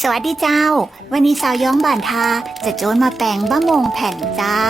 สวัสดีเจ้า วันนี้สาวย้องบานทาจะโจนมาแปลงบะมงแผ่นเจ้า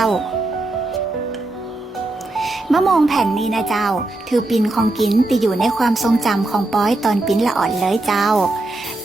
มะมงแผ่นนี้นะเจ้า ถือปินของกินที่อยู่ในความทรงจำของป้อยตอนปิ้นละอ่อนเลยเจ้า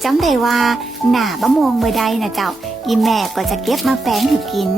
จำได้ว่าหน้าบะมงเมื่อใดนะเจ้า อีแม่ก็จะเก็บมาแปลงถือกิน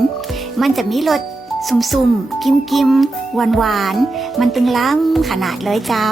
มันจะมีรสซุ่มๆ กิมๆหวานๆมันตึงล้ำขนาดเลยเจ้า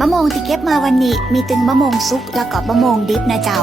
มะม่วงที่เก็บมาวันนี้ มีตึงมะม่วงซุกแล้วก็มะม่วงดิบนะเจ้า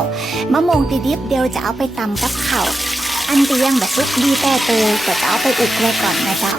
มะม่วงที่ดิบเดียวจะเอาไปตำกับข้าวอันที่ยังแบบซุกดีแต่เตยก็จะเอาไปอุบไว้ก่อนนะเจ้า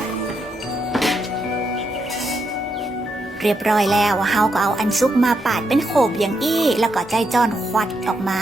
เรียบร้อยแล้วเฮาก็เอาอันซุกมาปาดเป็นโขบอย่างอี้ แล้วก็ใจจอนควัดออกมา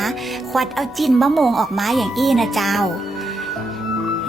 ควัดเอาจิ้นมะม่วงออกมาอย่างอี้นะเจ้า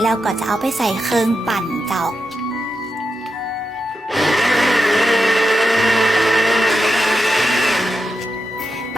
แล้วก็จะเอาไปใส่เครื่องปั่นเจ้า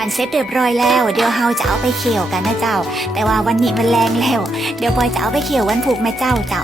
ันเสร็จเรียบร้อยแล้ว เดี๋ยวเฮาจะเอาไปเคี่ยวกันนะเจ้า แต่ว่าวันนี้มันแรงแล้ว เดี๋ยวปอยจะเอาไปเคี่ยววันผูกแม่เจ้าเจ้า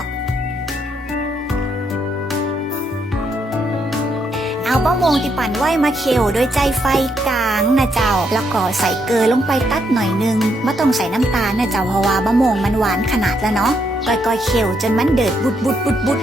เอาบะโมงที่ปั่นไว้มาเคี่ยวโดยใจไฟกลางนะเจ้า แล้วก็ใส่เกลือลงไปตัดหน่อยนึงไม่ต้องใส่น้ำตาลนะเจ้าเพราะว่าบะมงมันหวานขนาดแล้วเนาะก้อยๆเคี่ยวจนมันเดือดบุดบุดบุดบุด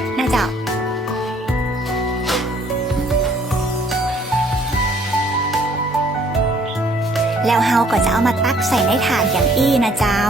แล้วเฮาก็จะเอามาตักใส่ในถาดอย่างอี้นะเจ้า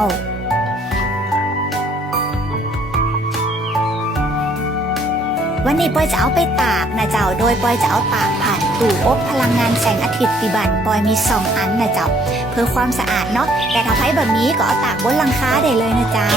วันนี้ปอยจะเอาไปตากนะเจ้า โดยปอยจะเอาตากผ่านตู้อบพลังงานแสงอาทิตย์ที่บ้านปอยมีสองอันนะเจ้า เพื่อความสะอาดเนาะ แต่ถ้าใช้แบบนี้ก็เอาตากบนหลังคาได้เลยนะเจ้า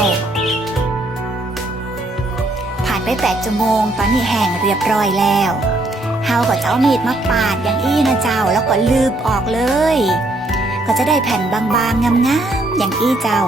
ผ่านไปแปดชั่วโมงตอนนี้แห้งเรียบร้อยแล้ว เฮาก็จะเอามีดมาปาดอย่างอี้นะเจ้า แล้วก็ลืบออกเลย ก็จะได้แผ่นบางๆงามๆอย่างอี้เจ้า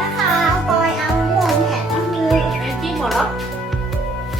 นะคะปอยเอาหมวงแผ่นมือจิ้มหมดแล้ว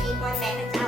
มีปอยแปะนะเจ้า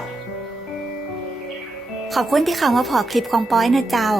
ขอบคุณที่เข้ามาพอคลิปของปอยนะเจ้า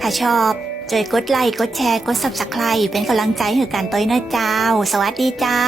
ถ้าชอบจอยกดไลค์ กดแชร์ กด subscribe เป็นกำลังใจให้กันต้อยนะเจ้า สวัสดีเจ้า